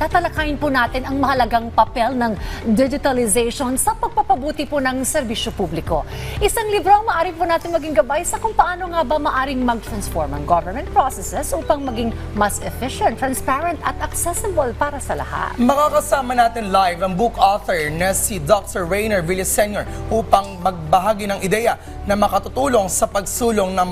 tatalakayin po natin ang mahalagang papel ng digitalization sa pagpapabuti po ng serbisyo publiko. Isang libro ang maaari po natin maging gabay sa kung paano nga ba maaring mag-transform ang government processes upang maging mas efficient, transparent at accessible para sa lahat. Makakasama natin live ang book author na si Dr. Rainer Villaseñor upang magbahagi ng ideya na makatutulong sa pagsulong ng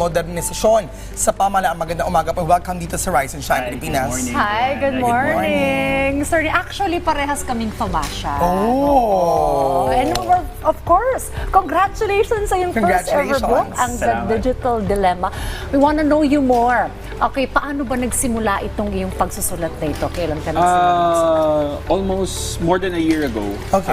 modernisasyon sa pamahalaan. Magandang umaga po. Welcome dito sa Rise and Shine Hi, good Pilipinas. morning. Hi, good Good morning. Sir, actually parehas kaming pamasya. Oh! And we're, of course, congratulations sa yung first ever book, ang The Salamat. Digital Dilemma. We wanna know you more. Okay, paano ba nagsimula itong iyong pagsusulat na ito? Kailan ka nagsimula? Uh, almost more than a year ago, Okay.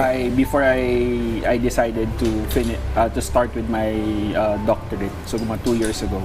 I before I I decided to finish uh, to start with my uh, doctorate, so mga two years ago,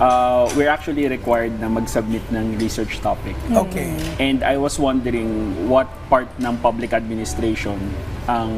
uh, we're actually required na mag-submit ng research topic. Okay. And I was wondering what part ng public administration ang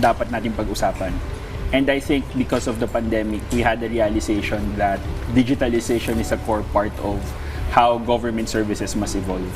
dapat natin pag-usapan. And I think because of the pandemic, we had the realization that digitalization is a core part of how government services must evolve.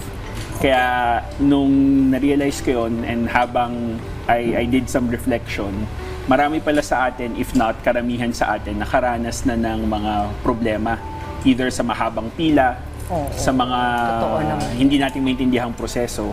Kaya nung na-realize ko yun and habang I, I did some reflection, marami pala sa atin, if not karamihan sa atin, nakaranas na ng mga problema either sa mahabang pila, Oo. sa mga Totoo naman. hindi natin maintindihan proseso.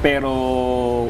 Pero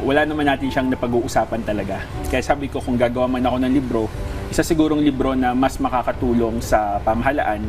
wala naman natin siyang napag-uusapan talaga. Kaya sabi ko kung gagawa man ako ng libro, isa sigurong libro na mas makakatulong sa pamahalaan,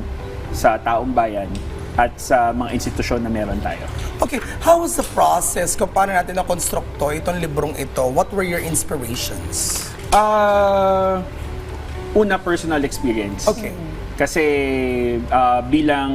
sa taong bayan, at sa mga institusyon na meron tayo. Okay, how was the process kung paano natin na-constructo itong librong ito? What were your inspirations? Ah, una personal experience. Okay. Kasi ah, bilang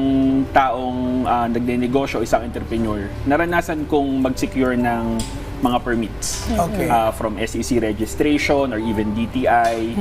taong uh, nagnenegosyo, isang entrepreneur, naranasan kong mag-secure ng mga permits. Okay. Ah, from SEC registration or even DTI.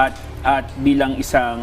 At at bilang isang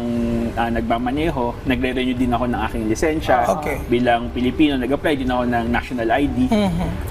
ah, nagmamaneho, nagre-renew din ako ng aking lisensya. Okay. Bilang Pilipino, nag-apply din ako ng national ID.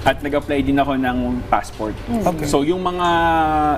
At nag-apply din ako ng passport. Okay. So yung mga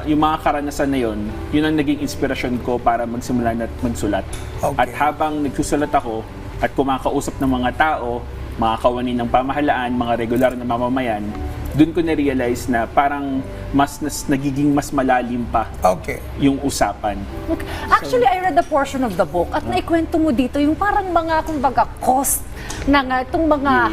yung mga karanasan na yon, yun ang naging inspirasyon ko para magsimula at magsulat. Okay. At habang nagsusulat ako at kumakausap ng mga tao, mga kawani ng pamahalaan, mga regular na mamamayan, doon ko na-realize na parang mas, nas, nagiging mas malalim pa Okay. yung usapan. Okay. Actually, I read a portion of the book at naikwento mo dito yung parang mga, kumbaga, cost ng uh, itong mga Yes.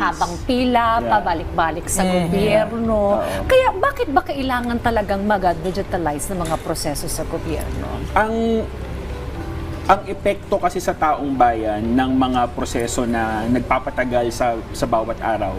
habang pila, Yeah. pabalik-balik sa gobyerno. Oo. Kaya bakit ba kailangan talagang mag-digitalize ng mga proseso sa gobyerno? ang ang epekto kasi sa taong bayan ng mga proseso na nagpapatagal sa sa bawat araw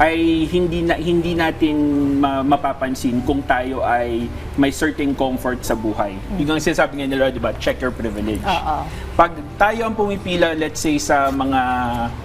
ay hindi na hindi natin ma- mapapansin kung tayo ay may certain comfort sa buhay. Yung ang sinasabi nga nila, di ba, check your privilege. Oo. Pag tayo ang pumipila, let's say, sa mga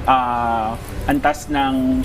ah, antas ng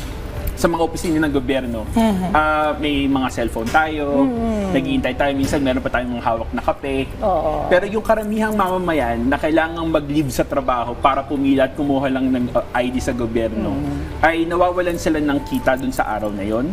sa mga opisina ng gobyerno, ah, may mga cellphone tayo, naghihintay tayo, minsan meron pa tayong mga hawak na kape. Oo. Pero yung karamihang mamamayan na kailangang mag-leave sa trabaho para pumila at kumuha lang ng uh, ID sa gobyerno, ay nawawalan sila ng kita dun sa araw na yon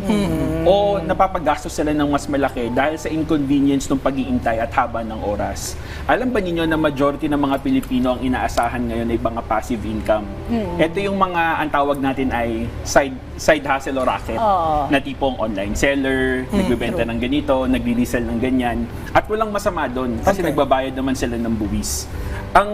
o napapagastos sila ng mas malaki dahil sa inconvenience ng pag-iintay at haba ng oras. Alam ba ninyo na majority ng mga Pilipino ang inaasahan ngayon ay mga passive income? Ito yung mga, ang tawag natin ay side side hustle o racket Oo. na tipong online seller, nagbebenta ng ganito, nagdi-resell ng ganyan. At walang masama doon kasi Okay. nagbabayad naman sila ng buwis. Ang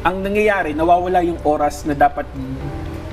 ang nangyayari, nawawala yung oras na dapat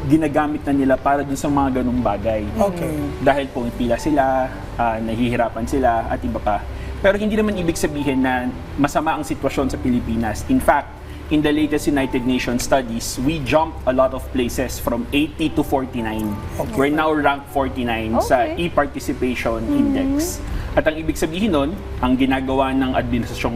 ginagamit na nila para dun sa mga ganung bagay. Okay. Dahil pumipila sila, ah, nahihirapan sila at iba pa. Pero hindi naman ibig sabihin na masama ang sitwasyon sa Pilipinas. In fact, in the latest United Nations studies, we jumped a lot of places from 80 to 49. Okay. We're now ranked 49 sa Okay. e-participation index. At ang ibig sabihin nun, ang ginagawa ng Administrasyong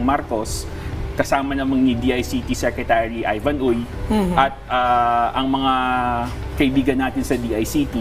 Marcos, kasama namang ni DICT Secretary Ivan Uy at ah, ang mga kaibigan natin sa DICT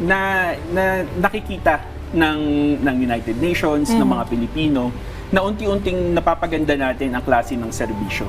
na, na nakikita ng, ng United Nations, ng mga Pilipino, na unti-unting napapaganda natin ang klase ng serbisyo.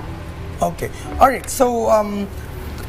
Okay. Alright, so um,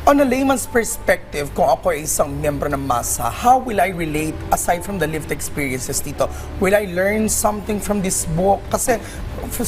on a layman's perspective, kung ako ay isang miyembro ng masa, how will I relate aside from the lived experiences dito? Will I learn something from this book? Kasi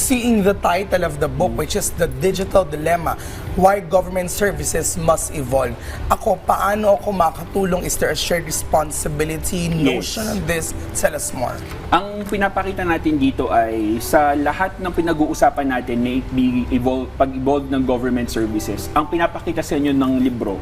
seeing the title of the book, which is The Digital Dilemma, why government services must evolve. Ako, paano ako makatulong? Is there a shared responsibility notion on this? Tell us more. Ang pinapakita natin dito ay sa lahat ng pinag-uusapan natin na evolve, pag-evolve ng government services, ang pinapakita sa inyo ng libro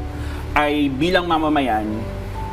ay bilang mamamayan,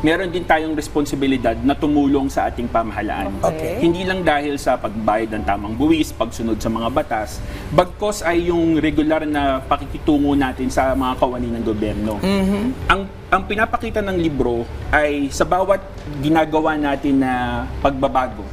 meron din tayong responsibilidad na tumulong sa ating pamahalaan. Okay. Hindi lang dahil sa pagbayad ng tamang buwis, pagsunod sa mga batas, bagkos ay yung regular na pakikitungo natin sa mga kawani ng gobyerno. Ang ang pinapakita ng libro ay sa bawat ginagawa natin na pagbabago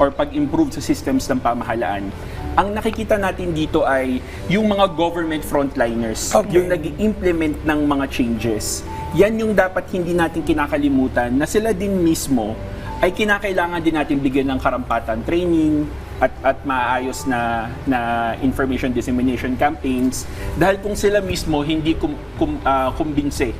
or pag-improve sa systems ng pamahalaan, ang nakikita natin dito ay yung mga government frontliners, Okay. yung nag implement ng mga changes. Yan yung dapat hindi natin kinakalimutan na sila din mismo ay kinakailangan din natin bigyan ng karampatan training at at maayos na na information dissemination campaigns. Dahil kung sila mismo hindi kum, kum, ah, kumbinse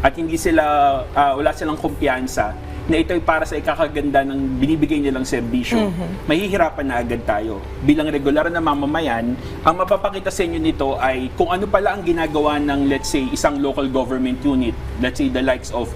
at hindi sila ah, wala silang kumpiyansa na ito ay para sa ikakaganda ng binibigay nilang serbisyo, mahihirapan na agad tayo. Bilang regular na mamamayan, ang mapapakita sa inyo nito ay kung ano pala ang ginagawa ng, let's say, isang local government unit, let's say the likes of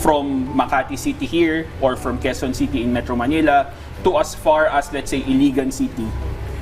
from Makati City here or from Quezon City in Metro Manila to as far as, let's say, Iligan City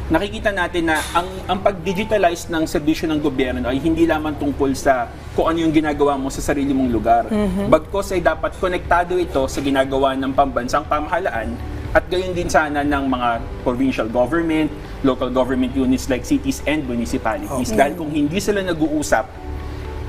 nakikita natin na ang ang pag-digitalize ng serbisyo ng gobyerno ay hindi lamang tungkol sa kung ano yung ginagawa mo sa sarili mong lugar. Bagkos ay dapat konektado ito sa ginagawa ng pambansang pamahalaan at gayon din sana ng mga provincial government, local government units like cities and municipalities. Dahil kung hindi sila nag-uusap,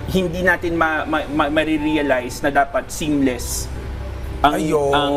hindi natin ma, ma, ma- marirealize na dapat seamless ang, Ayun. ang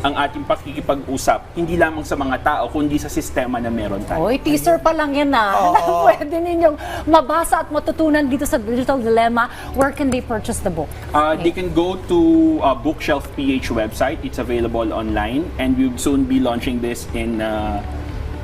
ang ating pakikipag-usap hindi lamang sa mga tao kundi sa sistema na meron tayo. Oy, teaser pa lang yan na. Oo. Pwede ninyong mabasa at matutunan dito sa Digital Dilemma. Where can they purchase the book? Uh, They can go to uh, Bookshelf PH website. It's available online and we'll soon be launching this in uh,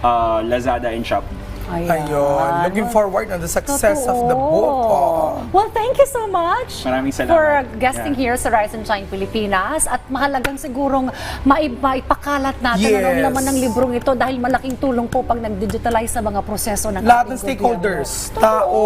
uh, Lazada and Shopee. Ayun. Looking forward on the success of the Totoo. book. Oo. Well, thank you so much Maraming salamat. for guesting Yeah. here sa Rise and Shine Pilipinas at mahalagang sigurong mai- maipakalat natin ano ang Yes. laman ng librong ito dahil malaking tulong po pag nag-digitalize sa mga proseso ng Lahat ating ng stakeholders, gobyerno. tao,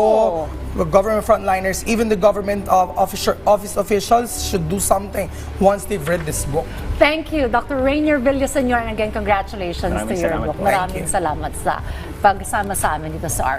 Totoo. government frontliners, even the government of officer, office officials should do something once they've read this book. Thank you, Dr. Rainier Villasenor, and again, congratulations Maraming to your salamat book. po. Maraming Thank you. salamat sa pagsama sa amin dito sa